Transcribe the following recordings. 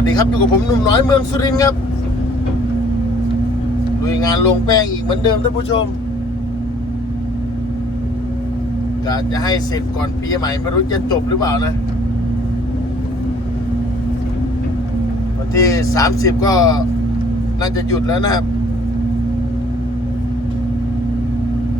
วัสดีครับอยู่กับผมหนุ่มน้อยเมืองสุรินทร์ครับลุยงานลงแป้งอีกเหมือนเดิมท่านผู้ชมกะจะให้เสร็จก่อนปีใหม่ไม่รู้จะจบหรือเปล่านะ วันที่ 30 ก็น่าจะหยุดแล้วนะครับ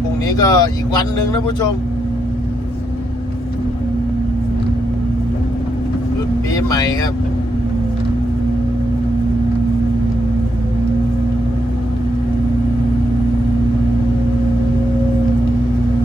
พรุ่งนี้ก็อีกวันหนึ่งนะผู้ชมหยุดปีใหม่ครับ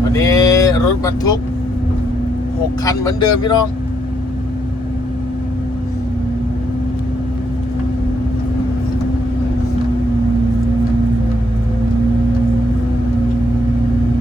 วันนี้ร ถบรรทุกหกคันเหมือนเดิมพี่น้อง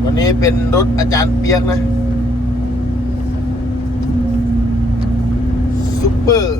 วันนี้เป็นรถอาจารย์เปียกนะซูเปอร์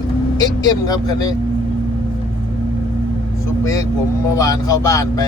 XM ครับคันนี้ซูเปอร์ผมเมื่อวานเข้าบ้านไป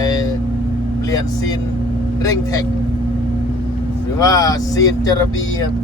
เปลี่ยนซีนเร่งแท็ก รือว่าซีนจระบีครับ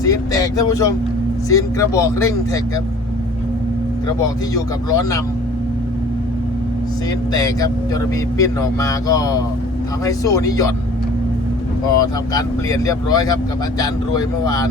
ซีนแตกท่านผู้ชมซีนกระบอกเร่งแท็กครับ กระบอกที่อยู่กับล้อนำซีนแตกครับจระบีปิ้นออกมาก็ทำให้สู้นี้หย่อนพอทำการเปลี่ยนเรียบร้อยครับ กับอาจารย์รวยเมื่อวาน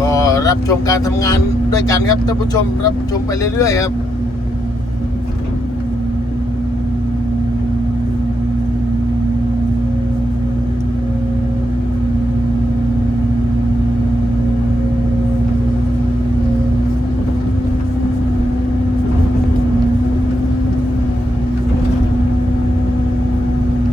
ก็รับชม การทำงานด้วยกันครับท่านผู้ชมรับชมไปเรื่อยๆครับ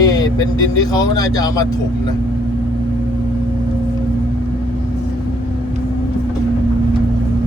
นี่เป็นดินที่เขาน่าจะเอามาถมนะ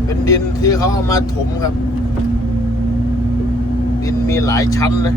เป็นดินที่เขาเอามาถมครับ ดินมีหลายชั้นนะ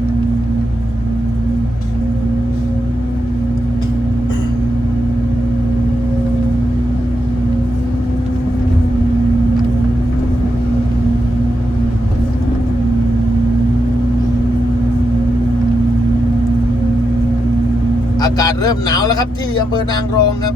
อากาศเริ่มหนาวแล้วครับ ที่อำเภอนางรองครับ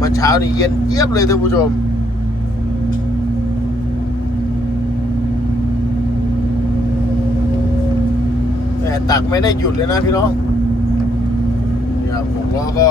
มาเช้านี่เย็นเยียบเลยท่านผู้ชมแต่ตักไม่ได้หยุดเลยนะพี่น้องเนี่ยผมล้อก็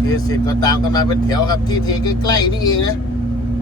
เทเสร็จก็ตามกันมาเป็นแถวครับ ที่เทใกล้ๆนี่เองนะ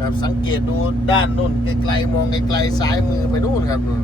ครับสังเกตดูด้านนู่นไกลๆมองไกลๆซ้ายมือไปนู่นครับนู่น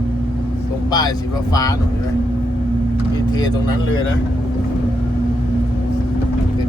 ตรงป้ายสีฟ้าหน่อยนะที่เทตรงนั้นเลยนะ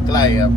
ใกล้ๆครับ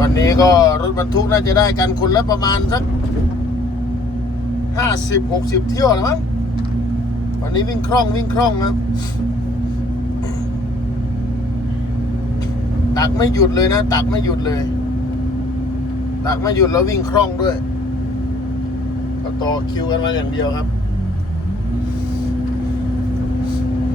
วั นี้ก็รถบรรทุกน่าจะได้กันคนละประมาณสักห้าสิบหกสิบเที่ยวแล้วมั้งวันนี้วิ่งคล่องวิ่งคล่องครับตักไม่หยุดเลยนะ ตักไม่หยุดเลย ตักไม่หยุดแล้ววิ่งคล่องด้วยก็ต่อคิวกันมาอย่างเดียวครับ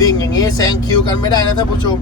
วิ่งอย่างนี้แซงคิวกันไม่ได้นะท่านผู้ชม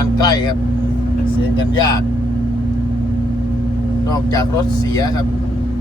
านใกล้ครับ เสียงกันยาก นอกจากรถเสียครับ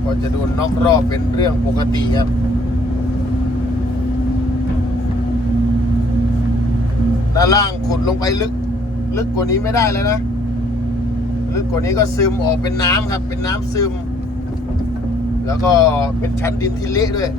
ก็จะโดนน็อกรอบเป็นเรื่องปกติครับ ด้านล่างขุดลงไปลึก ลึกกว่านี้ไม่ได้แล้วนะ ลึกกว่านี้ก็ซึมออกเป็นน้ำครับ เป็นน้ำซึม แล้วก็เป็นชั้นดินที่เละด้วย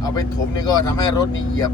เอาไปถมนี่ก็ทำให้รถนี่เหยียบ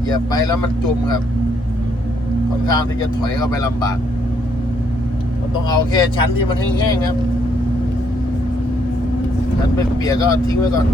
เหยียบไปแล้วมันจมครับ ค่อนข้างที่จะถอยเข้าไปลำบากเราต้องเอาแค่ชั้นที่มันแห้งๆครับชั้นเป็นเปียกๆก็ทิ้งไว้ก่อน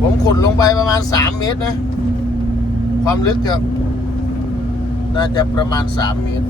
ผมขุดลงไปประมาณสามเมตรนะ ความลึกครับ น่าจะประมาณสามเมตร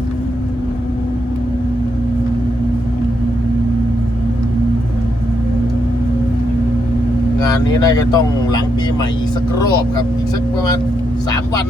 งานนี้น่าจะต้องหลังปีใหม่อีกสักรอบครับ อีกสักประมาณสามวัน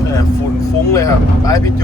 แหม่ฝุ่นฟุ้งเลยครับ ไปพี่จุ๊บ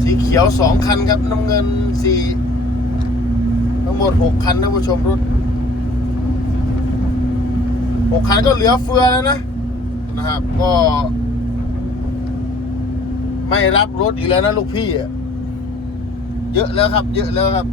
สีเขียวสองคันครับ น้ำเงินสี่ทั้งหมดหกคันนะผู้ชมรถหกคันก็เหลือเฟือแล้วนะ นะครับ ก็ ไม่รับรถอีกแล้วนะลูกพี่เยอะแล้วครับ เยอะแล้วครับ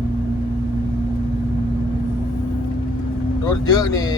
รถเยอะนี่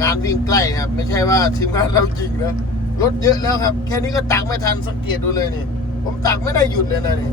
งานวิ่งใกล้ครับ ไม่ใช่ว่าทีมงานเราจริงนะ รถเยอะแล้วครับ แค่นี้ก็ตักไม่ทันสังเกตดูเลยนี่ ผมตักไม่ได้หยุดเลยนะนี่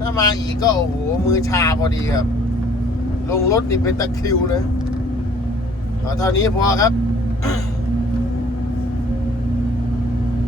ถ้ามาอีกก็โอ้โหมือชาพอดีครับ ลงรถนี่เป็นตะคริวนะเอาเท่านี้พอครับ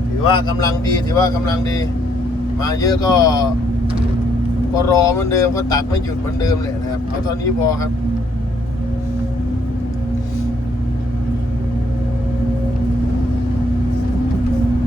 ถือว่ากำลังดีถือว่ากำลังดี มาเยอะก็ก็รอเหมือนเดิมก็ตักไม่หยุดเหมือนเดิมเลยนะครับ เอาเท่านี้พอครับ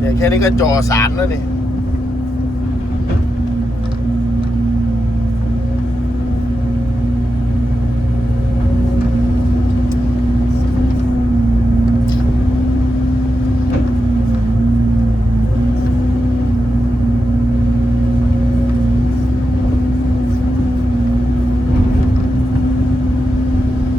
เนี่ยแค่นี้ก็จ่อสารแล้วนี่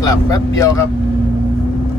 กลับแป๊บเดียวครับ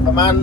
ประมาณ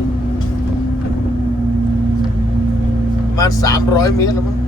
ประมาณสามร้อยเมตรแล้วมั้ง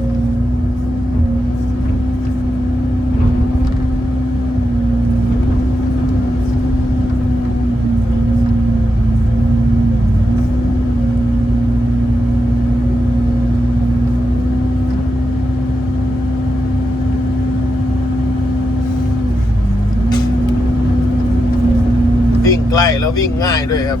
วิ่ง ใกล้แล้ววิ่งง่ายด้วยครับ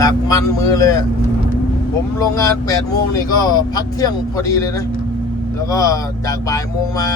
ตักมันมือเลย ผมลงงานแปดโมงนี่ก็พักเที่ยงพอดีเลยนะ แล้วก็จากบ่ายโมงมา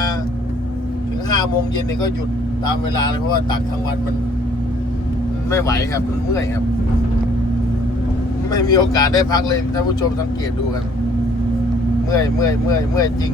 ถึงห้าโมงเย็นนี่ก็หยุดตามเวลาเลยเพราะว่าตักทั้งวันมันไม่ไหวครับ มันเมื่อยครับ ไม่มีโอกาสได้พักเลยท่านผู้ชมสังเกตดูกัน มื่อยเมื่อยเมื่อยเมื่อยจริง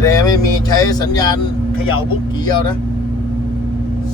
แรไม่มีใช้สัญญาณเขย่าบุกกี้เอานะ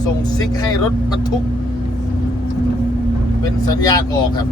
ส่งซิกให้รถบรรทุก เป็นสัญญาณออกครับ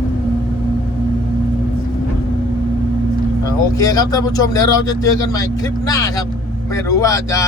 โอเคครับท่านผู้ชมเดี๋ยวเราจะเจอกันใหม่คลิปหน้าครับ ไม่รู้ว่าจะ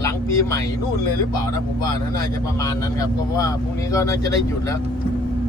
หลังปีใหม่นู่นเลยหรือเปล่านะผมว่านะน่าจะประมาณนั้นครับ เพราะว่าพรุ่งนี้ก็น่าจะได้หยุดแล้ว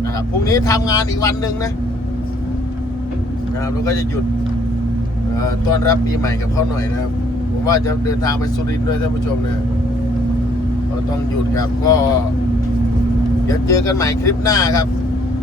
นะครับพรุ่งนี้ทำงานอีกวันหนึ่งนะนะครับเราก็จะหยุดต้อนรับปีใหม่กับเขาหน่อยนะครับ ผมว่าจะเดินทางไปสุรินทร์ด้วยท่านผู้ชมนะก็ต้องหยุดครับก็ เดี๋ยวเจอกันใหม่คลิปหน้าครับ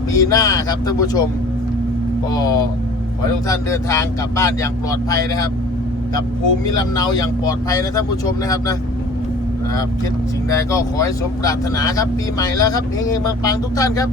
ปีหน้าครับท่านผู้ชมก็ขอให้ทุกท่านเดินทางกลับบ้านอย่างปลอดภัยนะครับ กับภูมิลำเนาอย่างปลอดภัยนะท่านผู้ชมนะครับนะนะครับคิดสิ่งใดก็ขอให้สมปรารถนาครับ ปีใหม่แล้วครับเฮงๆปังๆทุกท่านครับ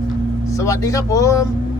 สวัสดีครับผม